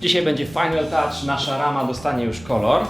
Dzisiaj będzie Final Touch, nasza rama dostanie już kolor.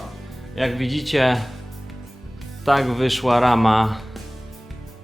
Jak widzicie, tak wyszła rama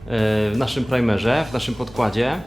e, w naszym primerze, w naszym podkładzie.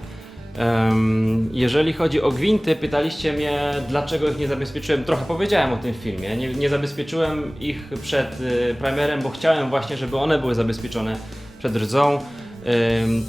Jeżeli chodzi o gwinty, pytaliście mnie, dlaczego ich nie zabezpieczyłem. Trochę powiedziałem o tym filmie. Nie, nie zabezpieczyłem ich przed y, primerem, bo chciałem właśnie, żeby one były zabezpieczone przed rdzą.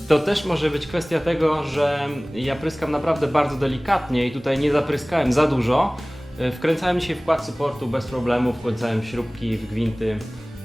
To też może być kwestia tego, że ja pryskam naprawdę bardzo delikatnie i tutaj nie zapryskałem za dużo. Y, Wkręcałem dzisiaj wkład supportu bez problemu, wkręcałem śrubki w gwinty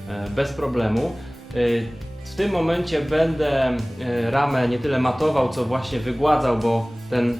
e, bez problemu. Y, W tym momencie będę e, ramę nie tyle matował, co właśnie wygładzał, bo ten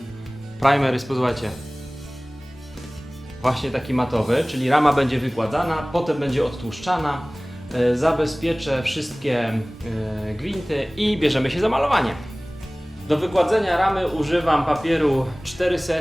primer jest, posłuchajcie, właśnie taki matowy, czyli rama będzie wygładzana, potem będzie odtłuszczana, e, zabezpieczę wszystkie e, gwinty i bierzemy się za malowanie. Do wygładzenia ramy używam papieru 400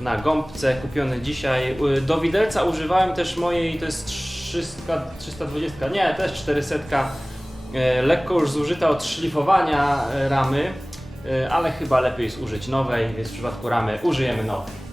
na gąbce kupiony dzisiaj. Do widelca używałem też mojej, to jest 300, 320, nie, też 400, e, lekko już zużyta od szlifowania e, ramy, e, ale chyba lepiej jest użyć nowej, więc w przypadku ramy użyjemy nowej.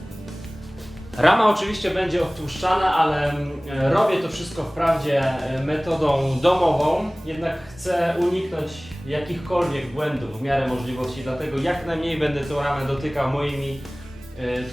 Rama oczywiście będzie odtłuszczana, ale mm, robię to wszystko wprawdzie metodą domową, jednak chcę uniknąć jakichkolwiek błędów w miarę możliwości, dlatego jak najmniej będę tą ramę dotykał moimi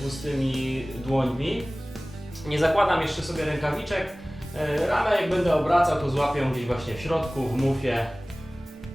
tłustymi dłońmi. Nie zakładam jeszcze sobie rękawiczek. E, Ramę jak będę obracał, to złapię gdzieś właśnie w środku, w mufie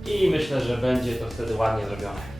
i myślę, że będzie to wtedy ładnie zrobione.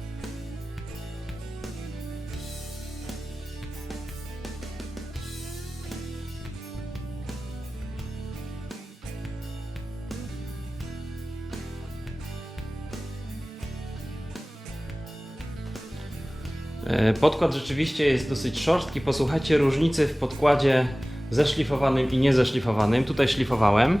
Podkład rzeczywiście jest dosyć szorstki. Posłuchajcie różnicy w podkładzie zeszlifowanym i niezeszlifowanym. Tutaj szlifowałem,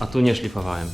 a tu nie szlifowałem.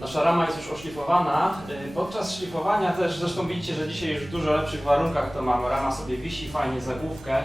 Nasza rama jest już oszlifowana. E, Podczas szlifowania też, zresztą widzicie, że dzisiaj już w dużo lepszych warunkach to mam. Rama sobie wisi fajnie za główkę.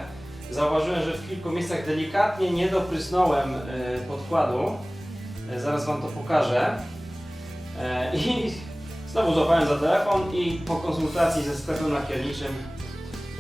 Zauważyłem, że w kilku miejscach delikatnie nie doprysnąłem e, podkładu. E, Zaraz Wam to pokażę. E, I znowu złapałem za telefon i po konsultacji ze sklepem lakierniczym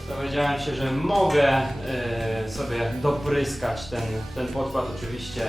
dowiedziałem się, że mogę e, sobie dopryskać ten, ten podkład oczywiście.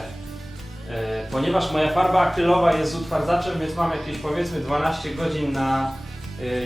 E, Ponieważ moja farba akrylowa jest z utwardzaczem, więc mam jakieś powiedzmy 12 godzin na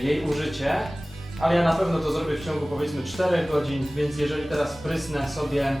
jej użycie. Ale ja na pewno to zrobię w ciągu powiedzmy 4 godzin, więc jeżeli teraz prysnę sobie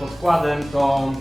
podkładem, to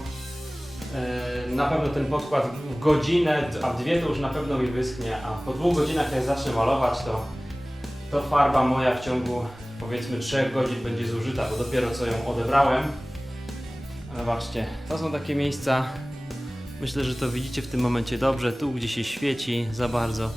Na pewno ten podkład w godzinę, a w dwie to już na pewno mi wyschnie, a po dwóch godzinach jak zacznę malować, to, to farba moja w ciągu powiedzmy 3 godzin będzie zużyta, bo dopiero co ją odebrałem. Zobaczcie, to są takie miejsca, myślę, że to widzicie w tym momencie dobrze, tu gdzie się świeci za bardzo,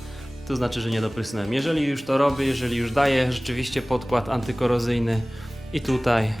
to znaczy, że nie doprysnąłem. Jeżeli już to robię, jeżeli już daję rzeczywiście podkład antykorozyjny i tutaj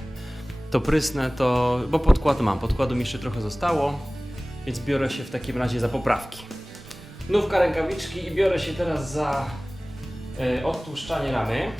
to prysnę, to. bo podkład mam, podkładu mi jeszcze trochę zostało, więc biorę się w takim razie za poprawki. Nówka rękawiczki i biorę się teraz za e, odtłuszczanie ramy.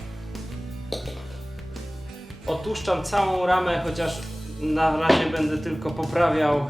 Odtłuszczam całą ramę, chociaż na razie będę tylko poprawiał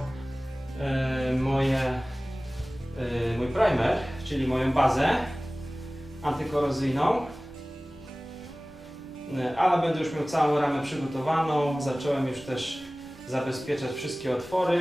e, moje, e, mój primer, czyli moją bazę antykorozyjną. E, ale będę już miał całą ramę przygotowaną. Zacząłem już też zabezpieczać wszystkie otwory.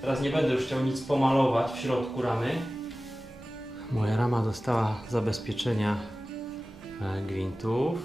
Teraz nie będę już chciał nic pomalować w środku ramy. Moja rama dostała zabezpieczenia e, gwintów.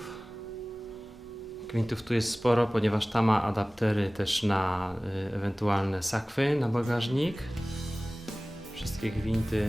Gwintów tu jest sporo, ponieważ ta ma adaptery też na e, ewentualne sakwy na bagażnik. Wszystkie gwinty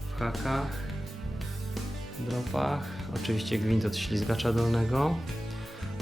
w hakach dropach. Oczywiście gwint od ślizgacza dolnego.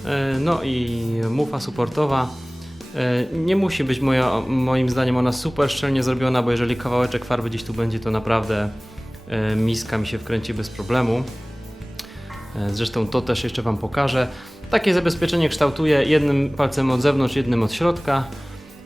E, No i mufa supportowa. E, Nie musi być moja, moim zdaniem ona super szczelnie zrobiona, bo jeżeli kawałeczek farby gdzieś tu będzie, to naprawdę e, miska mi się wkręci bez problemu. Zresztą to też jeszcze Wam pokażę. Takie zabezpieczenie kształtuję jednym palcem od zewnątrz, jednym od środka.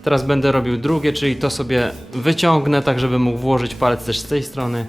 Teraz będę robił drugie, czyli to sobie wyciągnę, tak żeby mógł włożyć palec też z tej strony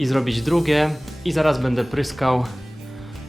i zrobić drugie. I zaraz będę pryskał.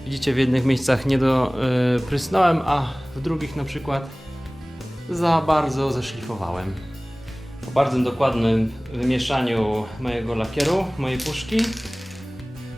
Widzicie, w jednych miejscach nie doprysnąłem, a w drugich na przykład za bardzo zeszlifowałem. Po bardzo dokładnym wymieszaniu mojego lakieru, mojej puszki,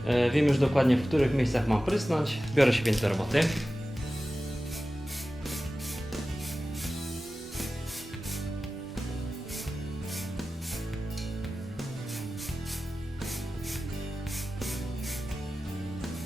e, wiem już dokładnie w których miejscach mam prysnąć. Biorę się więc do roboty.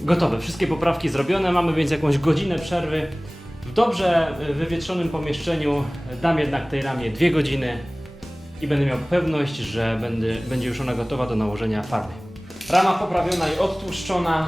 Gotowe, wszystkie poprawki zrobione, mamy więc jakąś godzinę przerwy. W dobrze y, wywietrzonym pomieszczeniu dam jednak tej ramie dwie godziny i będę miał pewność, że będę, będzie już ona gotowa do nałożenia farby. Rama poprawiona i odtłuszczona.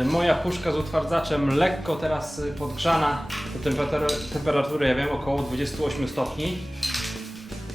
Y, Moja puszka z utwardzaczem lekko teraz y, podgrzana do temperatury, temperatury ja wiem, około 28 stopni.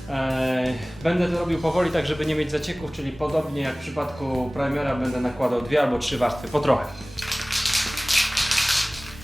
Eee, Będę to robił powoli, tak żeby nie mieć zacieków, czyli podobnie jak w przypadku primera będę nakładał dwie albo trzy warstwy po trochę.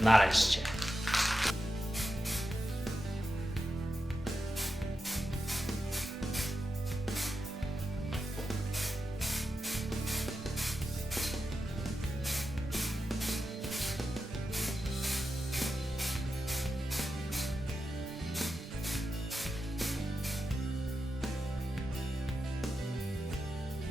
Nareszcie.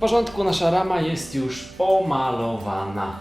Porządku, nasza rama jest już pomalowana.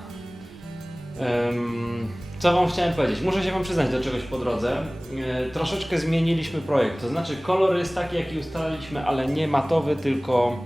Em, co Wam chciałem powiedzieć? Muszę się Wam przyznać do czegoś po drodze. E, troszeczkę zmieniliśmy projekt, to znaczy kolor jest taki, jaki ustaliliśmy, ale nie matowy, tylko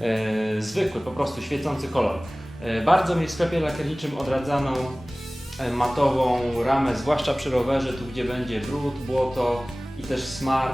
e, zwykły, po prostu świecący kolor. E, bardzo mi w sklepie lakierniczym odradzano e, matową ramę, zwłaszcza przy rowerze, tu gdzie będzie brud, błoto i też smar,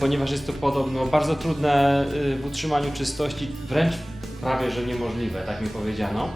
ponieważ jest to podobno bardzo trudne e, w utrzymaniu czystości, wręcz prawie że niemożliwe, tak mi powiedziano.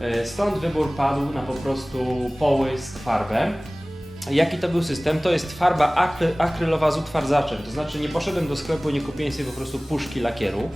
E, Stąd wybór padł na po prostu połysk, farbę. Jaki to był system? To jest farba akry, akrylowa z utwardzaczem, to znaczy nie poszedłem do sklepu, nie kupiłem sobie po prostu puszki lakieru,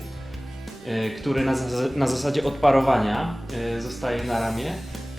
e, który na, zas- na zasadzie odparowania e, zostaje na ramię,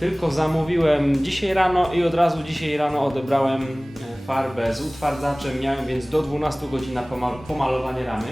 tylko zamówiłem dzisiaj rano i od razu dzisiaj rano odebrałem e, farbę z utwardzaczem, miałem więc do 12 godzin na pomal- pomalowanie ramy.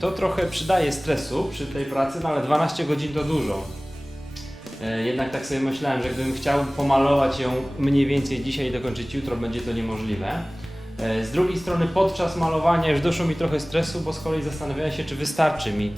To trochę przydaje stresu przy tej pracy, no ale 12 godzin to dużo. E, Jednak tak sobie myślałem, że gdybym chciał pomalować ją mniej więcej dzisiaj i dokończyć jutro, będzie to niemożliwe. E, Z drugiej strony podczas malowania już doszło mi trochę stresu, bo z kolei zastanawiałem się, czy wystarczy mi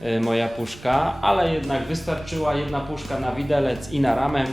e, moja puszka, ale jednak wystarczyła jedna puszka na widelec i na ramę.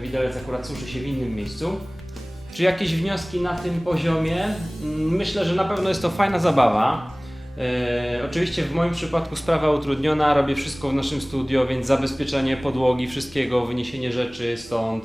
Widelec akurat suszy się w innym miejscu. Czy jakieś wnioski na tym poziomie? Mm, Myślę, że na pewno jest to fajna zabawa. E, oczywiście w moim przypadku sprawa utrudniona, robię wszystko w naszym studio, więc zabezpieczenie podłogi, wszystkiego, wyniesienie rzeczy stąd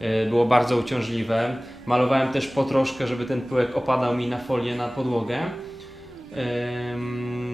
e, było bardzo uciążliwe. Malowałem też po troszkę, żeby ten pyłek opadał mi na folię, na podłogę.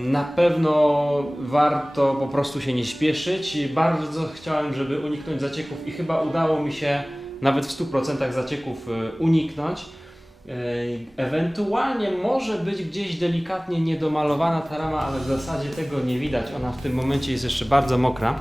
Na pewno warto po prostu się nie śpieszyć. Bardzo chciałem, żeby uniknąć zacieków i chyba udało mi się nawet w 100% zacieków e, uniknąć. E, Ewentualnie może być gdzieś delikatnie niedomalowana ta rama, ale w zasadzie tego nie widać. Ona w tym momencie jest jeszcze bardzo mokra.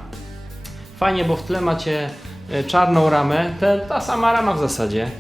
Fajnie, bo w tle macie e, czarną ramę. Te, ta sama rama w zasadzie.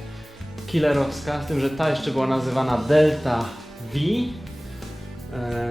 Killerowska, z tym, że ta jeszcze była nazywana Delta V.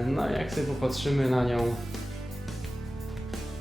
No jak sobie popatrzymy na nią,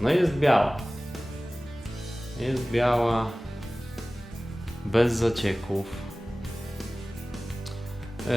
no jest biała. Jest biała, bez zacieków. E,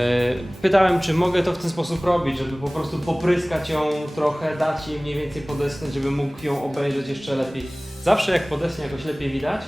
Pytałem, czy mogę to w ten sposób robić, żeby po prostu popryskać ją trochę, dać jej mniej więcej podeschnąć, żeby mógł ją obejrzeć jeszcze lepiej. Zawsze jak podeschnie jakoś lepiej widać.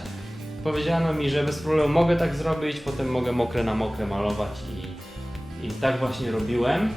Powiedziano mi, że bez problemu mogę tak zrobić, potem mogę mokre na mokre malować i, i tak właśnie robiłem.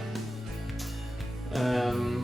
Em,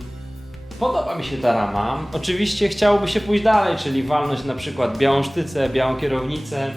Podoba mi się ta rama. Oczywiście chciałoby się pójść dalej, czyli walnąć na przykład białą sztycę, białą kierownicę.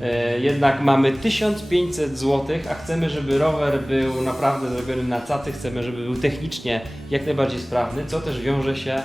E, Jednak mamy 1500 zł, a chcemy, żeby rower był naprawdę zrobiony na cacy, chcemy, żeby był technicznie jak najbardziej sprawny, co też wiąże się e,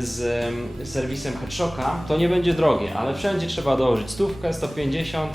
z em, serwisem Headshocka. To nie będzie drogie, ale wszędzie trzeba dołożyć stówkę, 150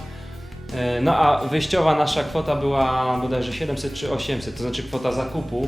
E, No a wyjściowa nasza kwota była bodajże 700 czy 800, to znaczy kwota zakupu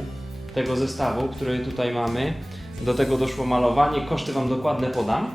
tego zestawu, który tutaj mamy. Do tego doszło malowanie, koszty Wam dokładne podam.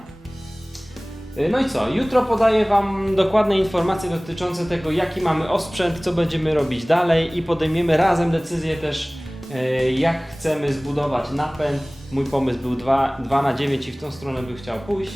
E, No i co? Jutro podaję Wam dokładne informacje dotyczące tego, jaki mamy osprzęt, co będziemy robić dalej i podejmiemy razem decyzję też, e, jak chcemy zbudować napęd. Mój pomysł był 2, 2 na 9 i w tą stronę bym chciał pójść.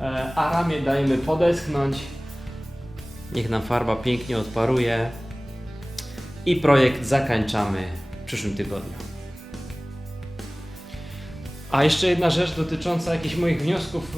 E, A ramię dajemy podeschnąć. Niech nam farba pięknie odparuje. I projekt zakończamy w przyszłym tygodniu. A jeszcze jedna rzecz dotycząca jakichś moich wniosków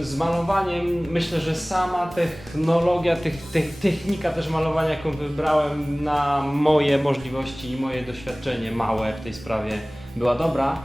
e, z malowaniem. Myślę, że sama technologia, tych, te- technika też malowania, jaką wybrałem na moje możliwości i moje doświadczenie małe w tej sprawie była dobra.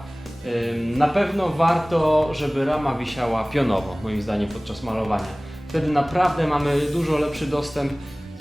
Na pewno warto, żeby rama wisiała pionowo, moim zdaniem, podczas malowania. Wtedy naprawdę mamy dużo lepszy dostęp.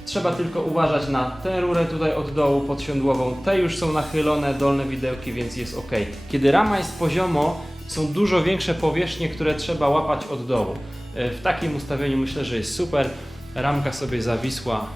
Trzeba tylko uważać na tę rurę tutaj od dołu podsiądłową. Te już są nachylone, dolne widełki, więc jest ok. Kiedy rama jest poziomo, są dużo większe powierzchnie, które trzeba łapać od dołu. E, W takim ustawieniu myślę, że jest super. Ramka sobie zawisła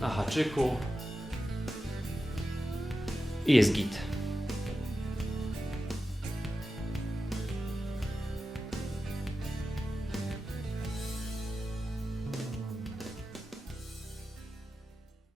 na haczyku i jest git.